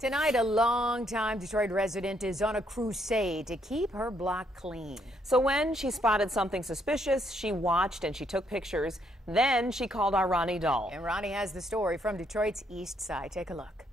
Tonight, a longtime Detroit resident is on a crusade to keep her block clean. So when she spotted something suspicious, she watched and she took pictures. Then she called our Ronnie Dahl. And Ronnie has the story from Detroit's East Side. Take a look.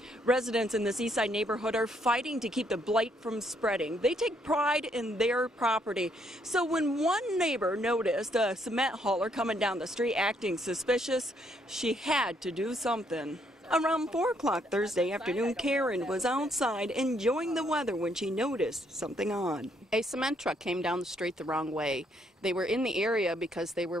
Residents in this East Side neighborhood are fighting to keep the blight from spreading. They take pride in their property. So when one neighbor noticed a cement hauler coming down the street acting suspicious, she had to do something. Around 4 o'clock Thursday afternoon, Karen was outside enjoying the weather when she noticed something odd. A cement truck came down the street the wrong way. They were in the area because they were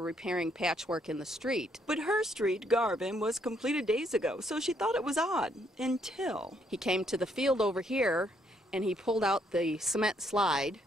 repairing patchwork in the street. But her street, Garvin, was completed days ago, so she thought it was odd until. He came to the field over here and he pulled out the cement slide.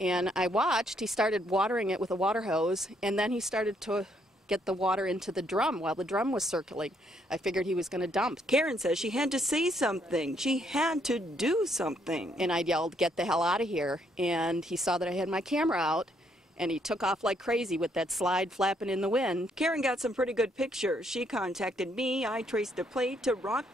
And I watched, he started watering it with a water hose, and then he started to get the water into the drum while the drum was circling. I figured he was going to dump. Karen says she had to say something. She had to do something. And I yelled, Get the hell out of here. And he saw that I had my camera out and he took off like crazy with that slide flapping in the wind. Karen got some pretty good pictures. She contacted me. I traced the plate to Rock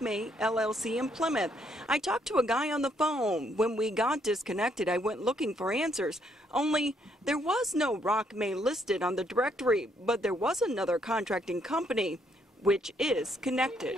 May LLC in Plymouth. I talked to a guy on the phone. When we got disconnected, I went looking for answers. Only there was no Rock May listed on the directory, but there was another contracting company, which is connected.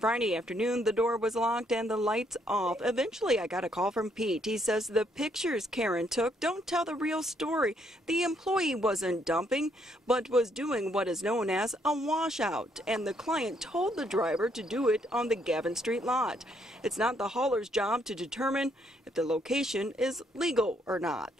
Friday afternoon, the door was locked and the lights off. Eventually, I got a call from Pete. He says the pictures Karen took don't tell the real story. The employee wasn't dumping, but was doing what is known as a washout, and the client told the driver to do it on the Gavin Street lot. It's not the hauler's job to determine if the location is legal or not.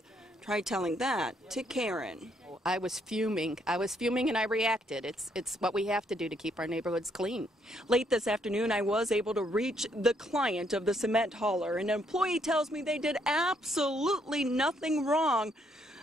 Try telling that to Karen. I was fuming. I was fuming and I reacted. It's it's what we have to do to keep our neighborhoods clean. Late this afternoon, I was able to reach the client of the cement hauler. An employee tells me they did absolutely nothing wrong.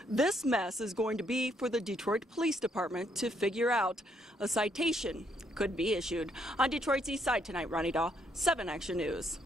This mess is going to be for the Detroit Police Department to figure out. A citation could be issued. On Detroit's East Side tonight, Ronnie Dahl, 7 Action News.